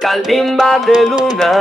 Calimba de luna.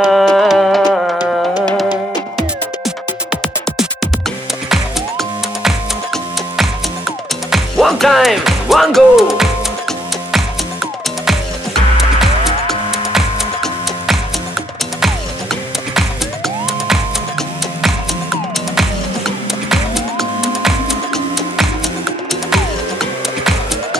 One time, one go.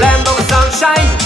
Land of sunshine.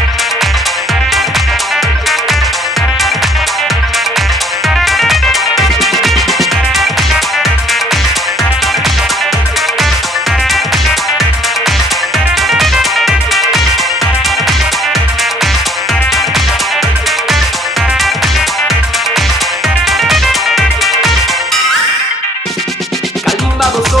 Vamos